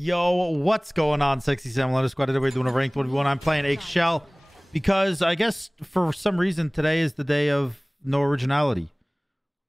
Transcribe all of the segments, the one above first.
Yo, what's going on, Sexy Sam Letter Squad? Everybody doing a ranked 1v1. I'm playing Ix Chel because I guess for some reason today is the day of no originality.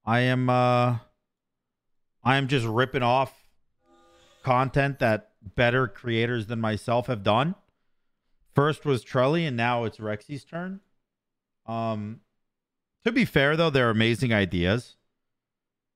I am uh I am just ripping off content that better creators than myself have done. First was Trelly and now it's Rexy's turn. Um to be fair though, they're amazing ideas.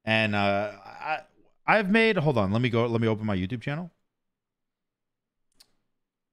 And uh I I've made hold on, let me go let me open my YouTube channel.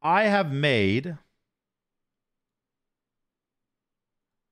I have made.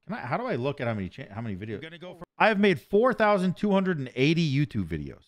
Can I? How do I look at how many cha- how many videos? Gonna go for, I have made four thousand two hundred and eighty YouTube videos.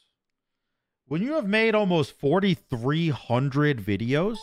When you have made almost forty three hundred videos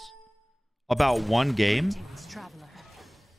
about one game,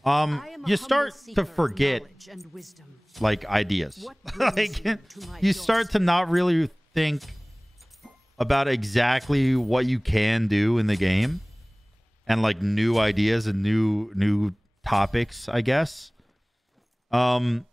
um, you start to forget like ideas. like you start to not really think about exactly what you can do in the game and like new ideas and new new topics, I guess. Um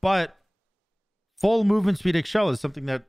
but full movement speed Ix Chel is something that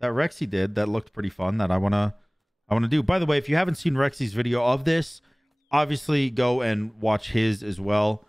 that Rexy did that looked pretty fun that I want to I want to do. By the way, if you haven't seen Rexy's video of this, obviously go and watch his as well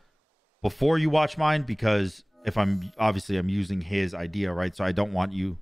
before you watch mine because if I'm obviously I'm using his idea, right? So I don't want you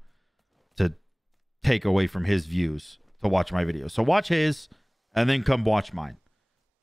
to take away from his views to watch my video. So watch his and then come watch mine.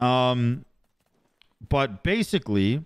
Um, but basically,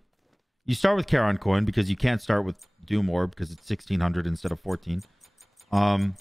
you start with Charon coin because you can't start with Doom Orb because it's 1600 instead of 14. Um,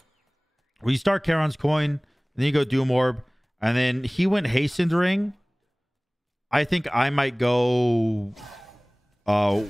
well, you start Charon's coin, and then you go Doom Orb, and then he went Hastened Ring. I think I might go uh,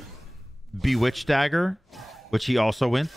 Bewitched Dagger, which he also went.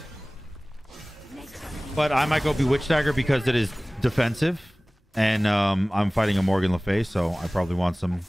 But I might go Bewitched Dagger because it is defensive. And um, I'm fighting a Morgan Le Fay, so I probably want some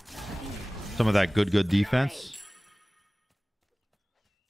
some of that good, good defense.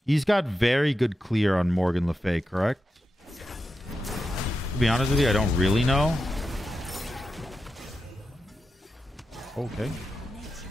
He's got very good clear on Morgan Le Fay, correct? To be honest with you, I don't really know. Okay.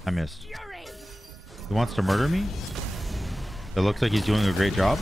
I missed. He wants to murder me? It looks like he's doing a great job.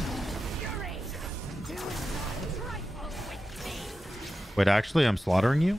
Wait, actually, I'm slaughtering you?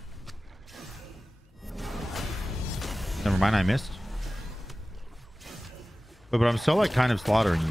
Mind, I missed. But I'm still like kind of slaughtering you.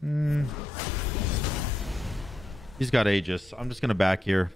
Hmm. He's got Aegis. I'm just gonna back here.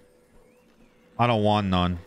I don't want none.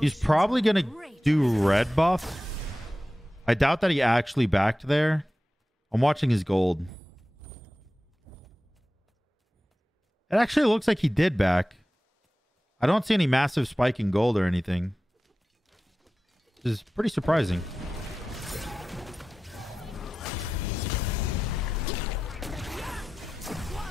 He's probably gonna do red buff. I doubt that he actually backed there. I'm watching his gold. It actually looks like he did back. I don't see any massive spike in gold or anything. This is pretty surprising.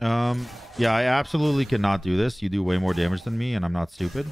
Um, yeah, I absolutely cannot do this. You do way more damage than me, and I'm not stupid.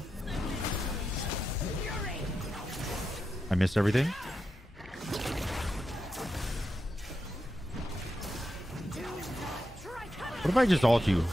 I missed everything. What if I just ult you?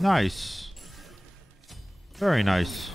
Nice. Very nice.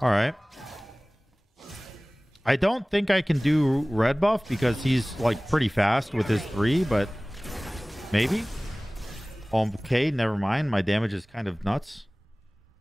All right. I don't think I can do red buff because he's like pretty fast with his three, but maybe. Okay, never mind. My damage is kind of nuts.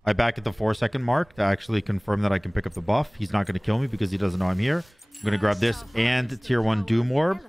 I back at the four second mark to actually confirm that I can pick up the buff. He's not going to kill me because he doesn't know I'm here. I'm going to grab this and tier one Doom Orb.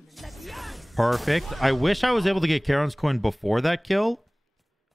Perfect. I wish I was able to get Charon's coin before that kill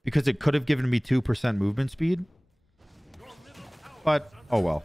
because it could have given me 2% movement speed. But, oh well.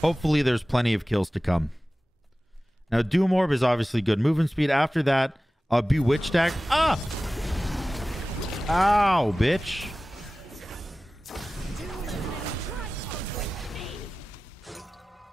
Hopefully there's plenty of kills to come. Now, Doom Orb is obviously good movement speed. After that, a Bewitched Act. Ah! Ow, bitch.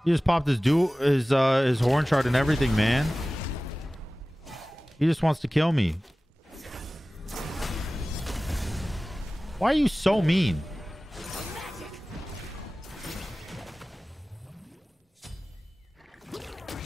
He just popped his do his uh his horn shard and everything, man. He just wants to kill me. Why are you so mean?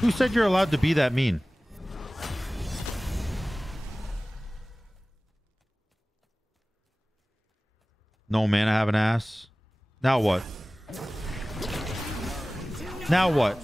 Who said you're allowed to be that mean? No man, I have an ass. Now what? Now what?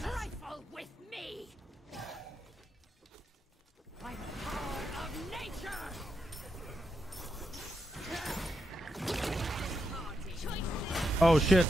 Oh shit.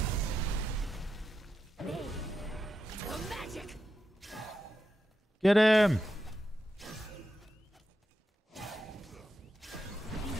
Get him.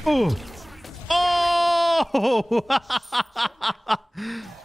Oh.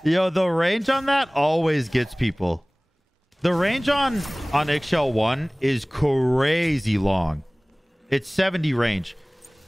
Yo, the range on that always gets people. The range on on Ix Chel 1 is crazy long. It's 70 range,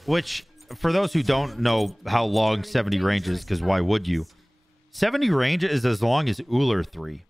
which for those who don't know how long 70 range is, because why would you? 70 range is as long as Ullr 3.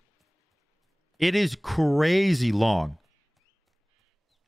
It is crazy long.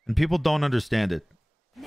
And people don't understand it.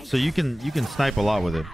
So you can you can snipe a lot with it.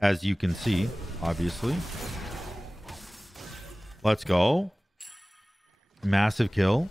As you can see, obviously. Let's go. Massive kill.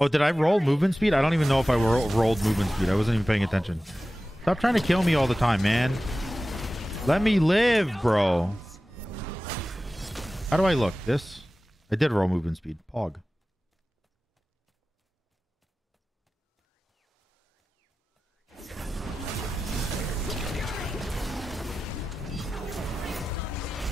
Oh, did I roll movement speed? I don't even know if I ro- rolled movement speed. I wasn't even paying attention. Stop trying to kill me all the time, man. Let me live, bro. How do I look? This? I did roll movement speed. Pog.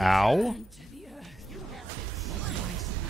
Ow.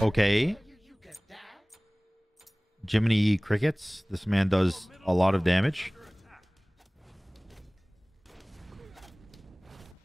Okay. Jiminy Crickets. This man does a lot of damage.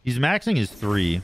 He's maxing his three.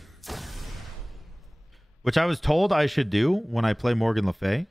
Which I was told I should do when I play Morgan Le Fay.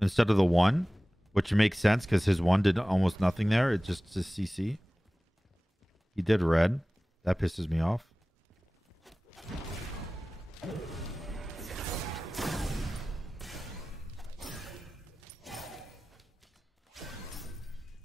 Instead of the one. Which makes sense because his one did almost nothing there. It just says CC. He did red. That pisses me off.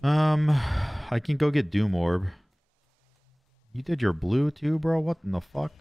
Um, I can go get Doom Orb. You did your blue too, bro? What in the fuck?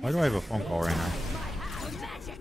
Why do I have a phone call right now?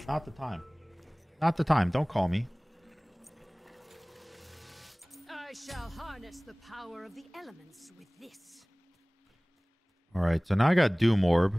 Not the time. Not the time. Don't call me. I shall harness the power of the elements with this. All right, so now I got Doom Orb.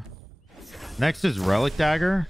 Next is Relic Dagger.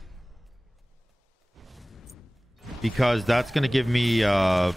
Because that's going to give me uh,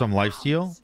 some life steal.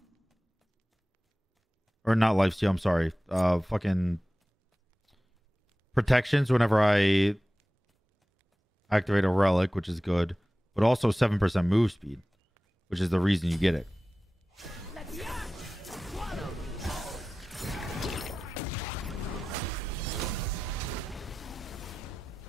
Or not life steal, I'm sorry. Uh, fucking protections whenever I activate a relic, which is good. But also 7% move speed, which is the reason you get it. Let the earth swallow.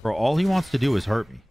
Bro, all he wants to do is hurt me.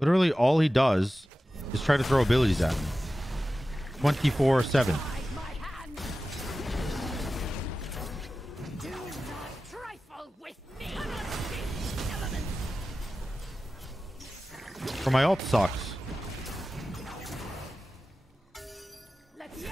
Literally, all he does is try to throw abilities at me. 24 7. Hide my hand. Do not trifle with me. Elements. For my. Nature's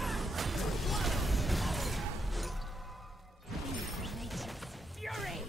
fury.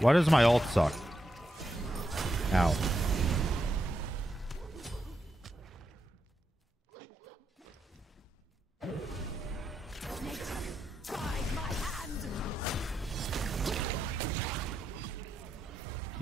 Why does my ult suck? Ow.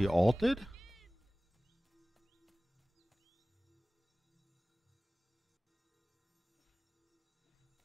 He ulted?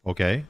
Okay.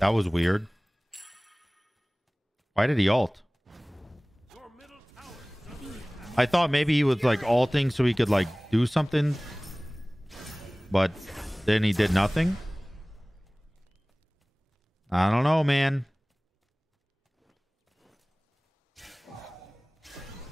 That was weird. Why did he alt? I thought maybe he was like alting so he could like do something. But then he did nothing. I don't know, man.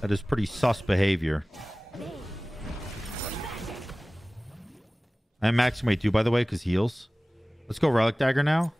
That is pretty sus behavior. I'm maxing too, by the way, because heals. Let's go Relic Dagger now.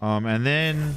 Um, and then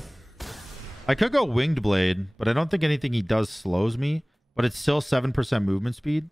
I could go Winged Blade, but I don't think anything he does slows me. But it's still 7% movement speed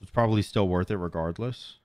it's probably still worth it regardless.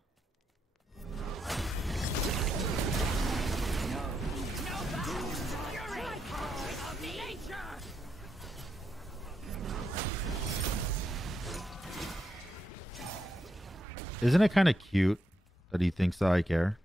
Isn't it kind of cute that he thinks that I care?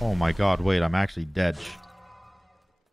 Oh my god, wait, I'm actually dead.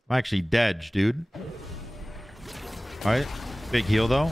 I'm actually dead, dude. Alright. Big heal though.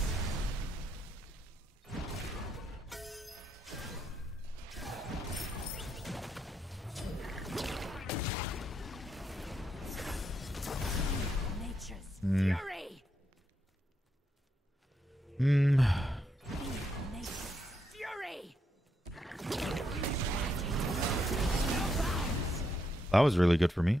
Was really good for me.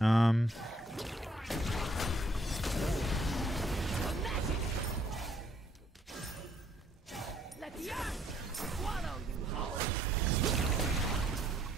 Um,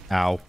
ow.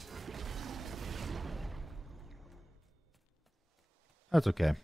That's okay.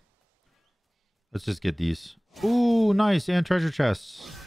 Let's just get these. Ooh, nice. And treasure chests.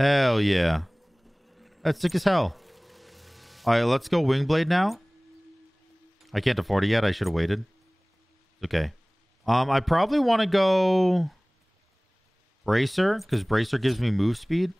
Hell yeah. That's sick as hell. All right, let's go Wingblade now. I can't afford it yet. I should have waited. Okay. Um, I probably want to go Bracer because Bracer gives me move speed.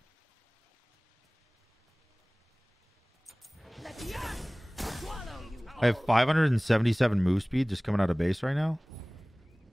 I have 577 move speed just coming out of base right now.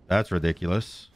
That's ridiculous.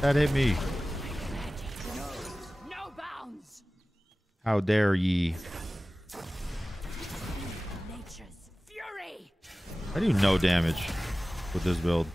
That hit me. No bounds. How dare ye? I do no damage with this build.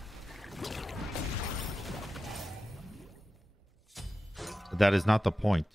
But that is not the point.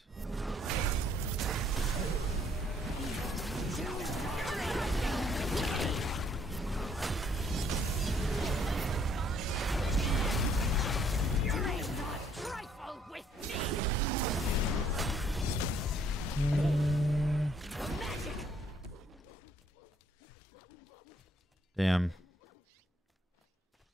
Damn.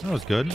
That was good.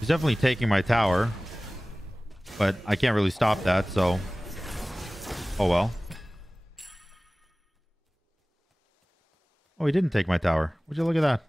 He's definitely taking my tower. But I can't really stop that, so... Oh well. Oh, he didn't take my tower. Would you look at that?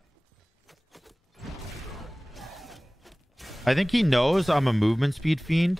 I think he knows I'm a movement speed fiend.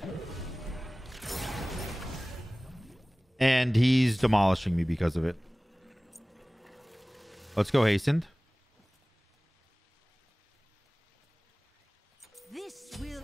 And he's demolishing me because of it. Let's go hastened. This will.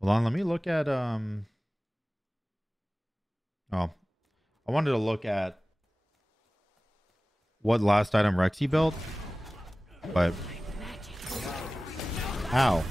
Hold on, let me look at um Oh. I wanted to look at what last item Rexy built. But Ow.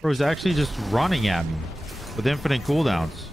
Bro was actually just running at me with infinite cooldowns.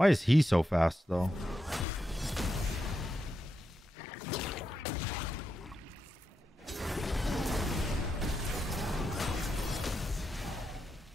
Why is he so fast though?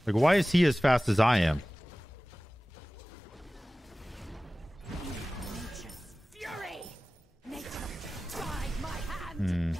Like why is he as fast as I am? Hand.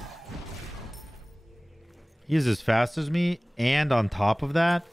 He is as fast as me and on top of that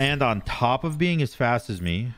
and on top of being as fast as me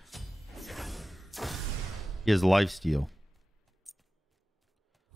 he has lifesteal.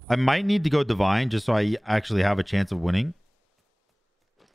I might need to go divine just so I actually have a chance of winning.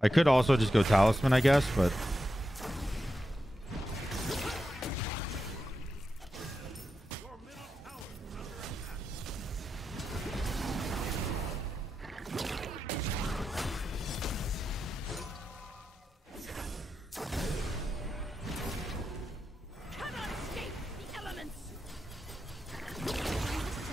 I could also just go talisman, I guess, but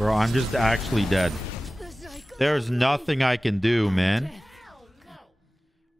bro, I'm just actually dead. There's nothing I can do, man.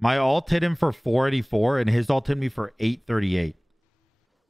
My ult hit him for 484 and his ult hit me for 838.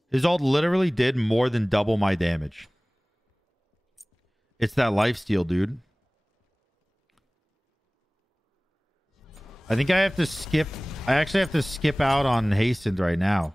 His ult literally did more than double my damage. It's that lifesteal, dude. I think I have to skip. I actually have to skip out on hastened right now.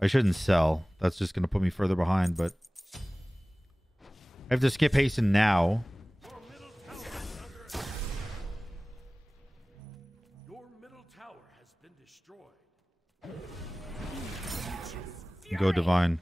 I shouldn't sell. That's just going to put me further behind, but I have to skip hasten now. Go divine.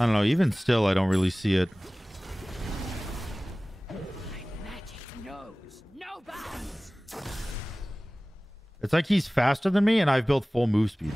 I don't know. Even still, I don't really see it. It's like he's faster than me, and I've built full move speed.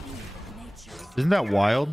Isn't that wild?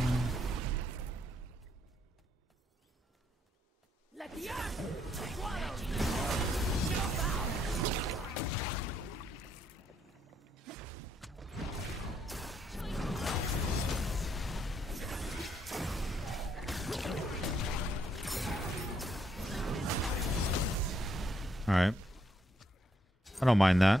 I don't mind that.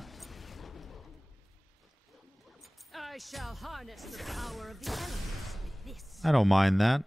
I shall harness the power of the elements with this. I don't mind that.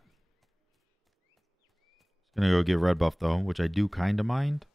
Just Gonna go get red buff though, which I do kind of mind.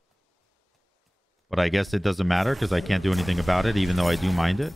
But I guess it doesn't matter because I can't do anything about it, even though I do mind it.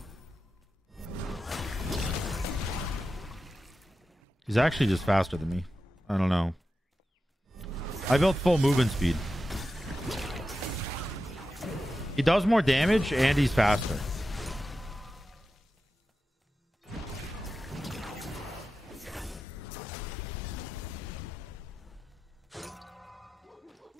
He's actually just faster than me. I don't know. I built full movement speed. He does more damage and he's faster.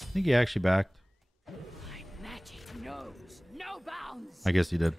I think he actually backed. I guess he did.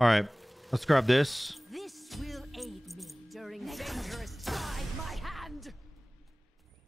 All right, let's grab this. This will aid me during dangerous time. My hand.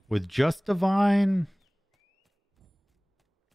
With just divine,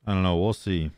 I don't know. We'll see.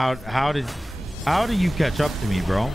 How how did how do you catch up to me, bro?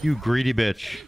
You greedy bitch.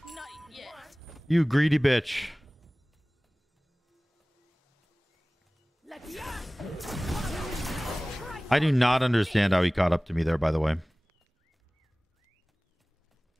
You greedy bitch. I do not understand how he caught up to me there, by the way.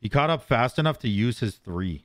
He caught up fast enough to use his three.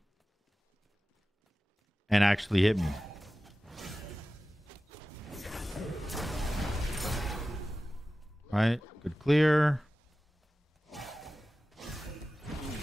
And actually hit me. Right, good clear.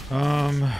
Um.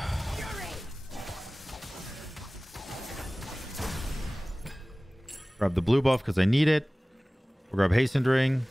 Grab the blue buff because I need it. We'll grab Hastened Ring.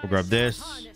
We'll grab this.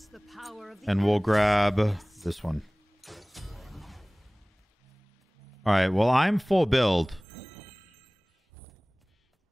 And we'll grab this one. All right. Well, I'm full build.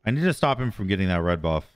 I need to stop him from getting that red buff.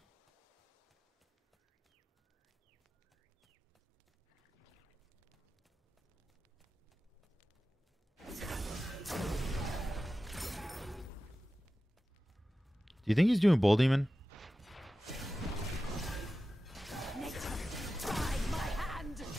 Do you think he's doing Bull Demon?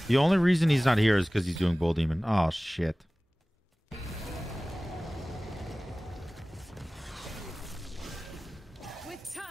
The only reason he's not here is because he's doing Bull Demon. Oh, shit.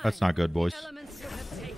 That's not good, boys. elements will have taken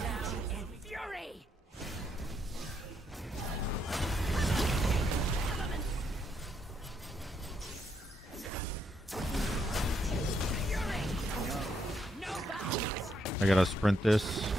down in fury. No bounds. I gotta sprint this.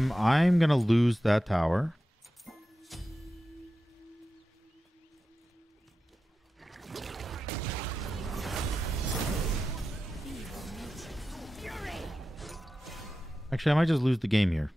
Um, I'm gonna lose that tower. Actually, I might just lose the game here.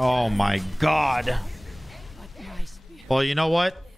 Oh my god. Well, you know what?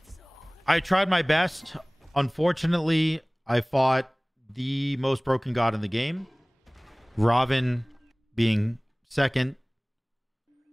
I tried my best. Unfortunately, I fought the most broken god in the game. Robin being second,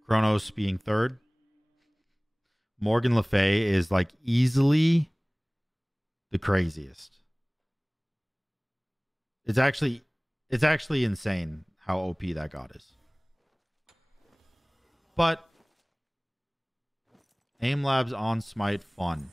Chronos being third. Morgan Le Fay is like easily the craziest. It's actually it's actually insane how OP that god is. But Aim Labs on Smite fun.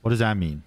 What does that mean?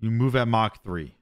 You move at Mach 3.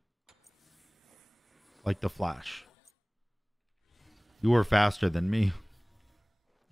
Like the Flash. You were faster than me.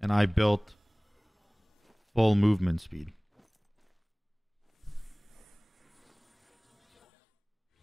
And I built full movement speed.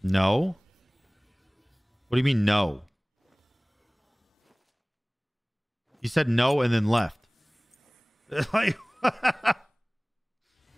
No? What do you mean no? He said no and then left.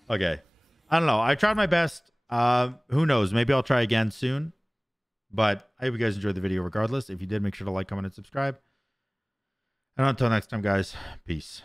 Okay. I don't know. I tried my best. Uh, who knows? Maybe I'll try again soon. But I hope you guys enjoyed the video regardless. If you did, make sure to like, comment, and subscribe. And until next time, guys, peace.